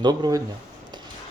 Доброго дня!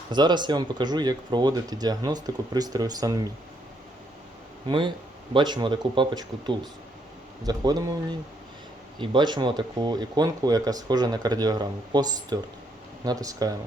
Зараз я вам покажу, як проводити діагностику пристрою Sanmi. Ми бачимо таку папочку Tools. Заходимо в ній і бачимо таку іконку, яка схожа на кардіограму. Post Start. Натискаємо.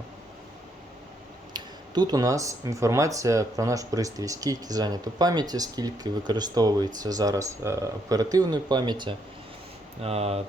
Тут у нас інформація про наш пристрій, скільки зайнято пам'яті, скільки використовується зараз е, оперативної пам'яті е,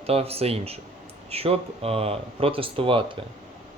та все інше. Щоб е, протестувати,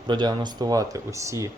продіагностувати усі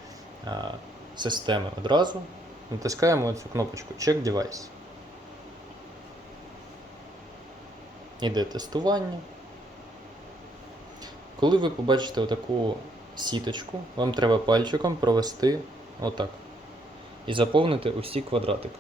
е, системи одразу, натискаємо цю кнопочку Check Device. Іде тестування. Коли ви побачите отаку сіточку, вам треба пальчиком провести отак. І заповнити усі квадратики.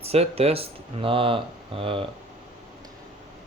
Це тест на е,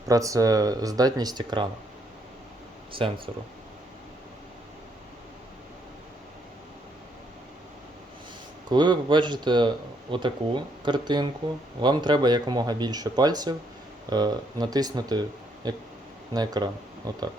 працездатність екрану сенсору. Коли ви побачите отаку картинку, вам треба якомога більше пальців е, натиснути на екран. Отак.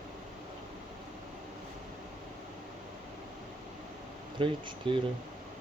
3, 4,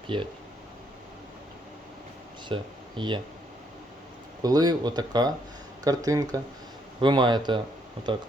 5. Все, є. Коли отака картинка, ви маєте отак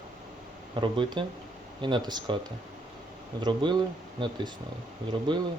робити і натискати. Зробили, натиснули. Зробили,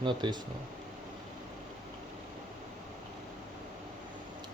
натиснули.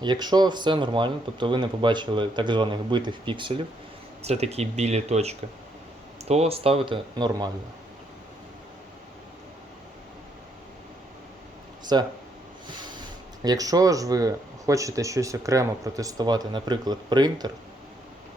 Якщо все нормально, тобто ви не побачили так званих битих пікселів, це такі білі точки, то ставите нормально. Все. Якщо ж ви хочете щось окремо протестувати, наприклад, принтер,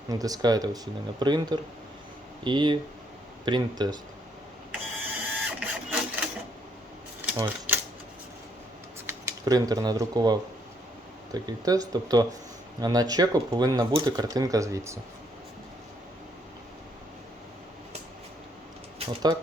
натискаєте ось сюди на принтер і принт тест. Ось. Принтер надрукував такий тест, тобто на чеку повинна бути картинка звідси. Отак.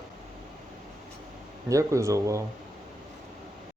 Дякую за увагу.